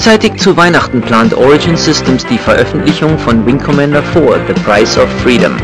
Rechtzeitig zu Weihnachten plant Origin Systems die Veröffentlichung von Wing Commander 4 The Price of Freedom.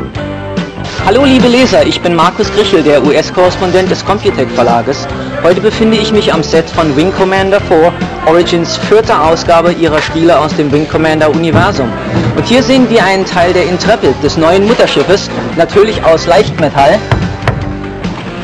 Hallo liebe Leser, ich bin Markus Grischel, der US-Korrespondent des Computec Verlages. Heute befinde ich mich am Set von Wing Commander 4, Origins vierte Ausgabe ihrer Spiele aus dem Wing Commander Universum. Und hier sehen wir einen Teil der Intrepid, des neuen Mutterschiffes, natürlich aus Leichtmetall.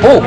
Oh,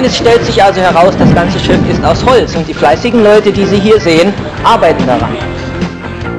Nein, es stellt sich also heraus, das ganze Schiff ist aus Holz und die fleißigen Leute, die Sie hier sehen, arbeiten daran.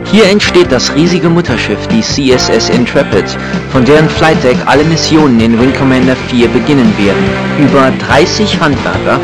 Hier entsteht das riesige Mutterschiff, die CSS Intrepid, von deren Flight Deck alle Missionen in Wing Commander 4 beginnen werden. Über 30 Handwerker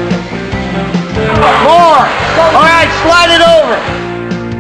More! Alright, slide it over!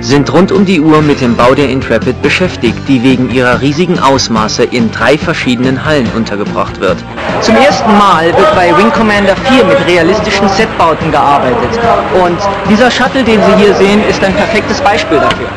Sind rund um die Uhr mit dem Bau der Intrepid beschäftigt, die wegen ihrer riesigen Ausmaße in drei verschiedenen Hallen untergebracht wird. Zum ersten Mal wird bei Wing Commander 4 mit realistischen Setbauten gearbeitet und dieser Shuttle, den Sie hier sehen, ist ein perfektes Beispiel dafür.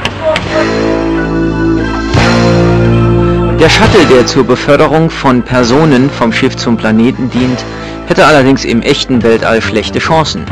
Der Shuttle, der zur Beförderung von Personen vom Schiff zum Planeten dient, hätte allerdings im echten Weltall schlechte Chancen.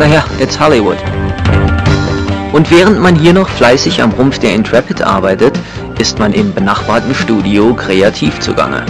Naja, it's Hollywood. Und während man hier noch fleißig am Rumpf der Intrepid arbeitet, ist man im benachbarten Studio kreativ zugange.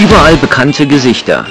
Überall bekannte Gesichter.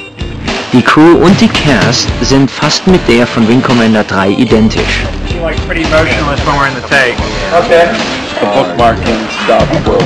Die Crew und die Cast sind fast mit der von Wing Commander 3 identisch. like pretty motionless when we're in the tank. Okay.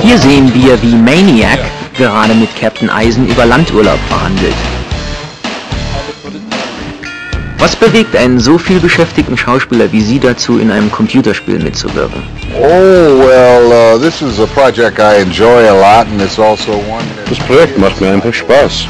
Hier sehen wir, wie Maniac gerade mit Captain Eisen über Landurlaub verhandelt. Was bewegt einen so viel beschäftigten Schauspieler wie Sie dazu, in einem Computerspiel mitzuwirken? Oh, well, uh, this is a project I enjoy a lot, and it's also one that... Das Projekt macht mir einfach Spaß.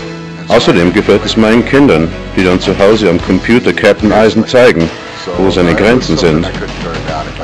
Außerdem gefällt es meinen Kindern, die dann zu Hause am Computer Captain Eisen zeigen, wo seine Grenzen sind.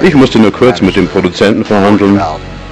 Ich musste nur kurz mit dem Produzenten verhandeln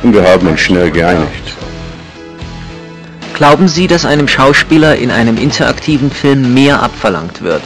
und wir haben uns schnell geeinigt. Glauben Sie, dass einem Schauspieler in einem interaktiven Film mehr abverlangt wird?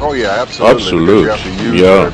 Oh, yeah, absolutely. Absolut, ja.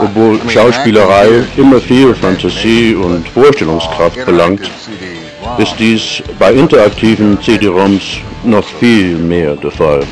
Obwohl Schauspielerei immer viel Fantasie und Vorstellungskraft belangt, CD-ROM. ist dies bei interaktiven CD-ROMs noch viel mehr der Fall.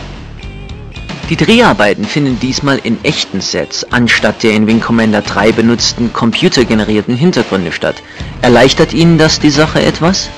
Die Dreharbeiten finden diesmal in echten Sets, anstatt der in Wing Commander 3 benutzten computergenerierten Hintergründe statt. Erleichtert Ihnen das die Sache etwas?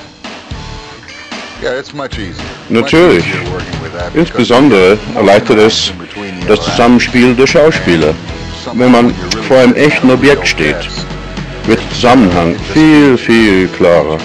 Natürlich. Insbesondere erleichtert es das Zusammenspiel der Schauspieler. Wenn man vor einem echten Objekt steht, wird der Zusammenhang viel, viel klarer.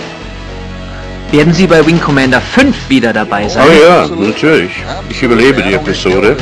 Werden Sie bei Wing Commander 5 wieder dabei sein? Oh ja, natürlich. Ich überlebe die Episode.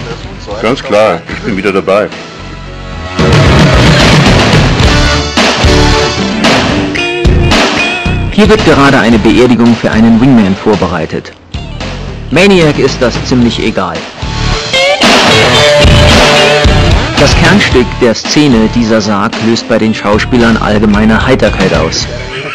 Ganz klar, ich bin wieder dabei. Hier wird gerade eine Beerdigung für einen Wingman vorbereitet. Maniac ist das ziemlich egal. Das Kernstück der Szene, dieser Sarg, löst bei den Schauspielern allgemeine Heiterkeit aus.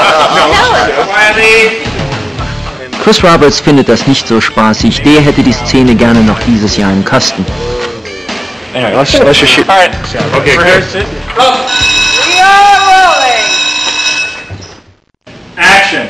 Chris Roberts findet das nicht so spaßig, der hätte die Szene gerne noch dieses Jahr im Kasten. Let's, let's just shoot. All right. Okay, Rehearse it. We are rolling! Action.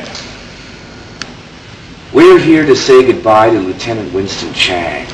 We're here to say goodbye to Lieutenant Winston Chang.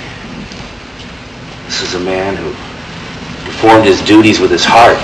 This is a man who performed his duties with his heart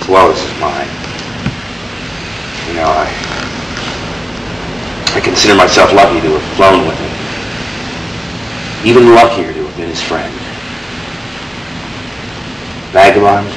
as well as his mind. You know, I I consider myself lucky to have flown with him. Even luckier to have been his friend. Vagabond,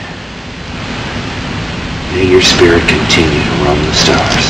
may your spirit continue to roam the stars.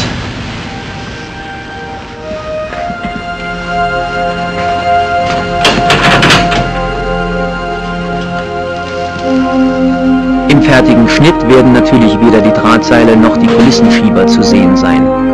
Im fertigen Schnitt werden natürlich weder die Drahtseile noch die Kulissenschieber zu sehen sein.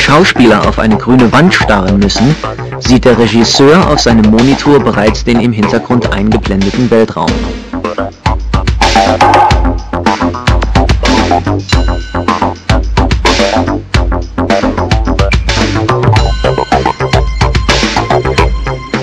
Schauspieler auf eine grüne Wand starren müssen, sieht der Regisseur auf seinem Monitor bereits den im Hintergrund eingeblendeten Weltraum.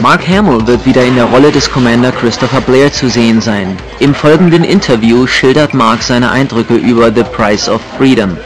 Mark Hamill wird wieder in der Rolle des Commander Christopher Blair zu sehen sein. Im folgenden Interview schildert Mark seine Eindrücke über The Price of Freedom.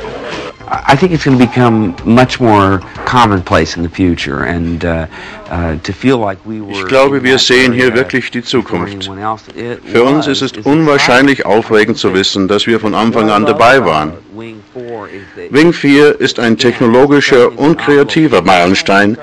I think it's going to become much more commonplace in the future and uh, uh, to feel like we were Ich glaube, wir sehen hier wirklich die Zukunft. Für uns ist es unwahrscheinlich aufregend zu wissen, dass wir von Anfang an dabei waren. Wing 4 ist ein technologischer und kreativer Meilenstein,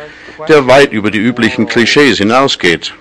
der weit über die üblichen Klischees hinausgeht.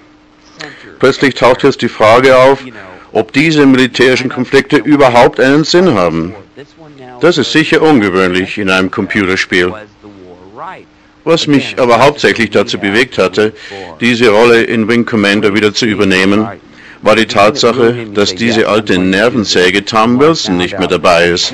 Plötzlich taucht jetzt die Frage auf, ob diese militärischen Konflikte überhaupt einen Sinn haben. Das ist sicher ungewöhnlich in einem Computerspiel. Was mich aber hauptsächlich dazu bewegt hatte, diese Rolle in Wing Commander wieder zu übernehmen, war die Tatsache, dass diese alte Nervensäge Tom Wilson nicht mehr dabei ist.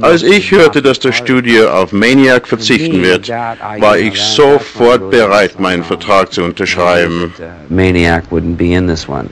Als ich hörte, dass das Studio auf Maniac verzichten wird, war ich sofort bereit, meinen Vertrag zu unterschreiben. Maniac wouldn't be in this one.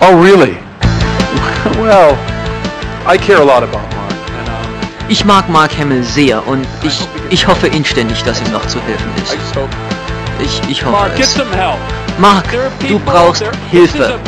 Oh, really? well, I care a lot about Mark. And, um, Ich mag Mark Hamill sehr und ich, ich hoffe inständig, dass ihm noch zu helfen ist. Ich, ich hoffe Mark, es. Mark, du brauchst Hilfe.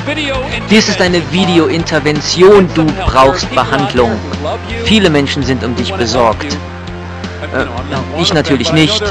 Dies ist eine Videointervention, du brauchst Behandlung. Viele Menschen sind um dich besorgt. Äh, ich natürlich nicht,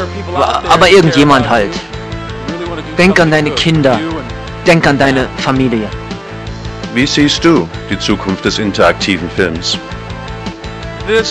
aber irgendjemand halt. Denk an deine Kinder. Denk an deine Familie. Wie siehst du die Zukunft des interaktiven Films?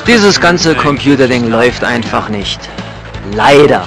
Dieses ganze Computerding läuft einfach nicht. Leider.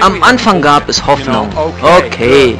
Am Anfang gab es Hoffnung. Okay.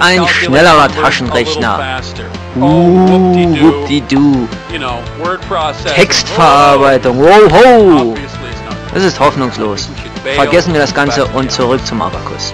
Ein schnellerer Taschenrechner. Uh, whoopdi-doo. Textverarbeitung. Wow, ho. Das ist hoffnungslos. Vergessen wir das Ganze und zurück zum Abakus.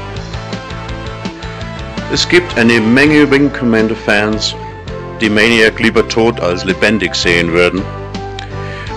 Es gibt eine Menge Wing Commander Fans, die Maniac lieber tot als lebendig sehen würden.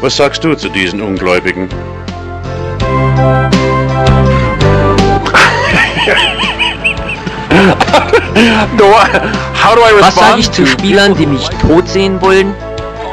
Was sagst du zu diesen Ungläubigen? Was sage ich zu Spielern, die mich tot sehen wollen?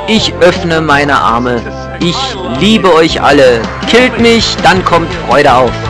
Ich öffne meine Arme. Ich liebe euch alle. Killt mich, dann kommt Freude auf.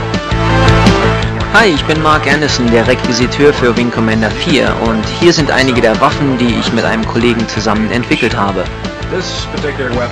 Hi, ich bin Mark Anderson, der Requisiteur für Wing Commander 4 und hier sind einige der Waffen, die ich mit einem Kollegen zusammen entwickelt habe.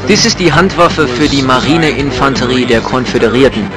Dies ist die Handwaffe für die Marineinfanterie der Konföderierten.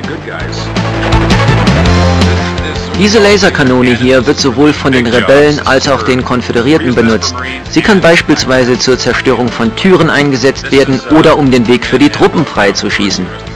Diese Laserkanone hier wird sowohl von den Rebellen als auch den Konföderierten benutzt. Sie kann beispielsweise zur Zerstörung von Türen eingesetzt werden oder um den Weg für die Truppen freizuschießen.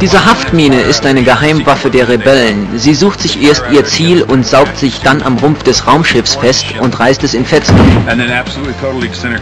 Diese Haftmine ist eine Geheimwaffe der Rebellen. Sie sucht sich erst ihr Ziel und saugt sich dann am Rumpf des Raumschiffs fest und reißt es in Fetzen.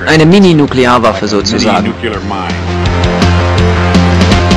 Eine Mini-Nuklearwaffe sozusagen.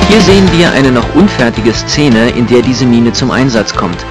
Hier sehen wir eine noch unfertige Szene, in der diese Mine zum Einsatz kommt.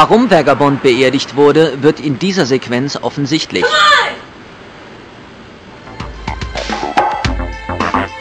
Warum Vagabond beerdigt wurde, wird in dieser Sequenz offensichtlich.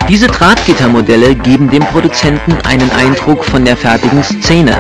Diese Drahtgittermodelle geben dem Produzenten einen Eindruck von der fertigen Szene.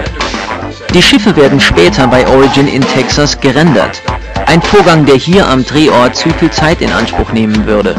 Die Schiffe werden später bei Origin in Texas gerendert. Ein Vorgang, der hier am Drehort zu viel Zeit in Anspruch nehmen würde.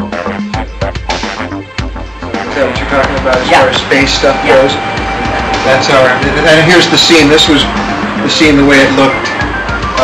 Is and here's the way it looked,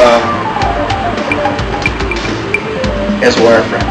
um, as Wireframe.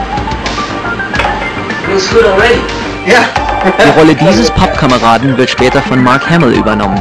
Yeah. Die Rolle dieses Pappkameraden wird später von Mark Hamill übernommen.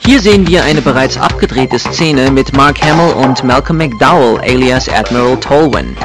Hier sehen wir eine bereits abgedrehte Szene mit Mark Hamill und Malcolm McDowell alias Admiral Tolwyn.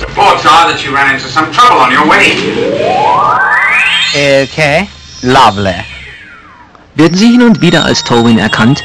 Reports are that you ran into some trouble on your way. Okay. Lovely. Werden Sie hin und wieder als Tolwyn erkannt?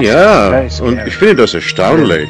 Ja, und ich finde das erstaunlich.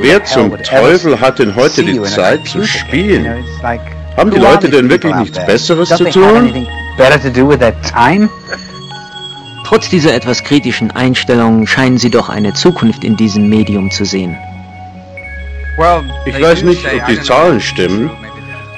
Wer zum Teufel hat denn heute die Zeit zu spielen? Haben die Leute denn wirklich nichts? Besseres zu tun? Trotz dieser etwas kritischen Einstellung scheinen Sie doch eine Zukunft in diesem Medium zu sehen. Ich weiß nicht, ob die Zahlen stimmen,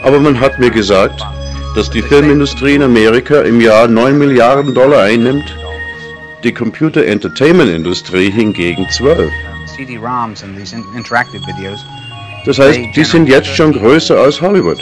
aber man hat mir gesagt, dass die Filmindustrie in Amerika im Jahr 9 Milliarden Dollar einnimmt. die Computer-Entertainment-Industrie hingegen 12. CD-ROMs and these in interactive videos. Das heißt, die sind jetzt schon größer als Hollywood.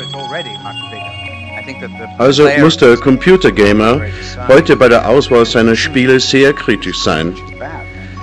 Also muss der Computergamer heute bei der Auswahl seiner Spiele sehr kritisch sein.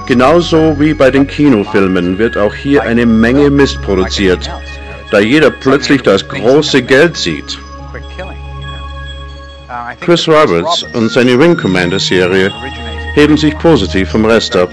Genauso wie bei den Kinofilmen wird auch hier eine Menge Mist produziert, da jeder plötzlich das große Geld sieht. Chris Roberts und seine Ring Commander Serie heben sich positiv vom Rest ab.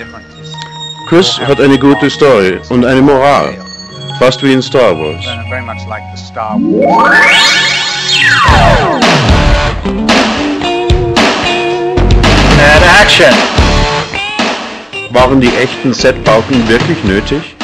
Chris hat eine gute Story und eine Moral, fast wie in Star Wars. And action! Waren die echten Setbauten wirklich nötig?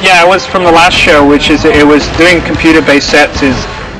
Yeah, it was from the last show, which is it was doing computer-based sets is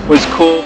was cool.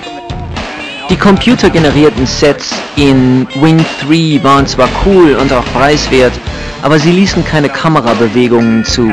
Die computergenerierten Sets in Wing 3 waren zwar cool und auch preiswert, aber sie ließen keine Kamerabewegungen zu.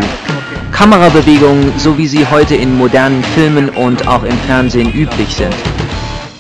Kamerabewegungen, so wie sie heute in modernen Filmen und auch im Fernsehen üblich sind.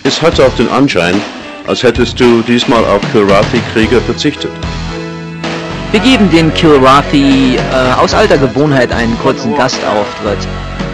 Es hatte auch den Anschein, als hättest du diesmal auf Kilrathi-Krieger verzichtet. Wir geben den Kilrathi äh, aus alter Gewohnheit einen kurzen Gastauftritt.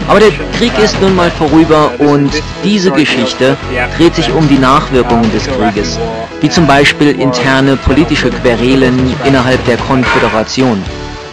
Aber der Krieg ist nun mal vorüber und diese Geschichte dreht sich um die Nachwirkungen des Krieges, wie zum Beispiel interne politische Querelen innerhalb der Konföderation.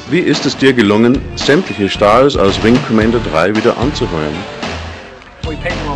Wie ist es dir gelungen, sämtliche Stars aus Wing Commander 3 wieder anzuheuern?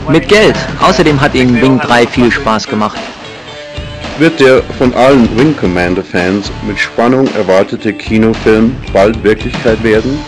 Mit Geld. Außerdem hat ihm Wing 3 viel Spaß gemacht. Wird der von allen Wing Commander Fans mit Spannung erwartete Kinofilm bald Wirklichkeit werden?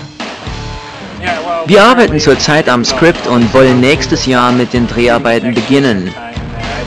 Wir arbeiten zurzeit am Skript und wollen nächstes Jahr mit den Dreharbeiten beginnen.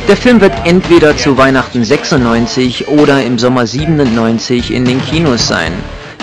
Der Film wird entweder zu Weihnachten 96 oder im Sommer 97 in den Kinos sein.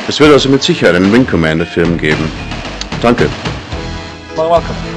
Es wird also mit Sicherheit einen Wing Commander Film geben. Danke. Well, welcome.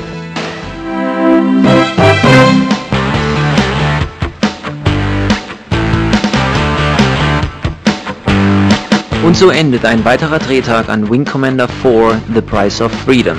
Und so endet ein weiterer Drehtag an Wing Commander 4 The Price of Freedom.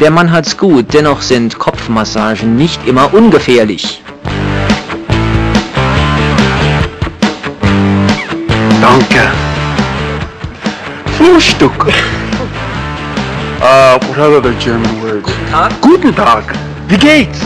Der Mann hat's gut, dennoch sind Kopfmassagen nicht immer ungefährlich. Danke. Frühstück. Uh, what are other German words? Tag. Guten Tag. Wie geht's?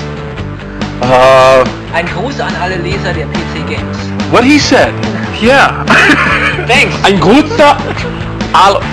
Uh, Ein Gruß an alle Leser der PC Games. what he said. Yeah. Thanks. Ein guter...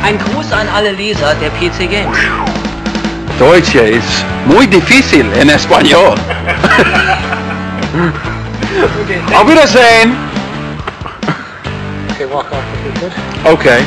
Ein Gruß an alle Leser der PC Games. Deutsch es muy difícil en español. Auf Wiedersehen. Okay, walk off if you could. Okay.